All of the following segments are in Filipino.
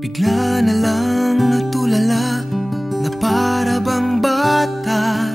Bigla na lang natulala na para bang bata.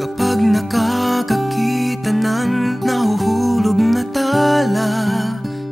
Kapag nakakakita ng nahuhulog na tala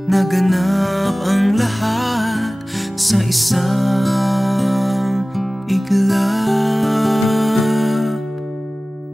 Naganap ang lahat sa isang iglap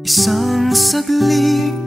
Isang saglit,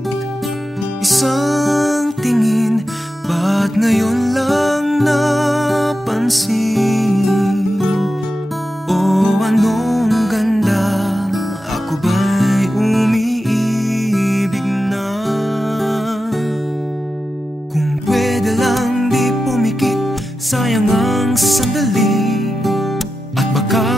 isang tingin Ba't ngayon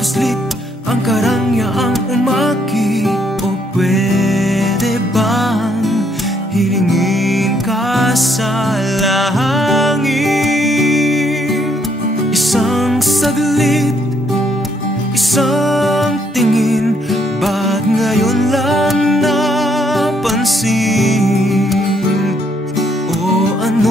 makapuslit ang karangyaang umaki O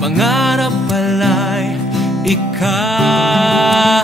Pangarap pala'y ikaw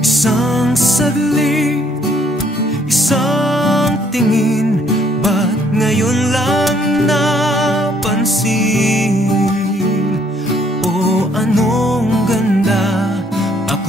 Isang saglit,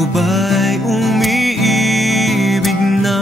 ako ba'y umiibig na?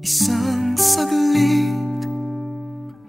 Isang saglit,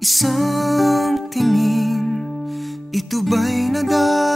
isang tingin Ito ba'y nadarama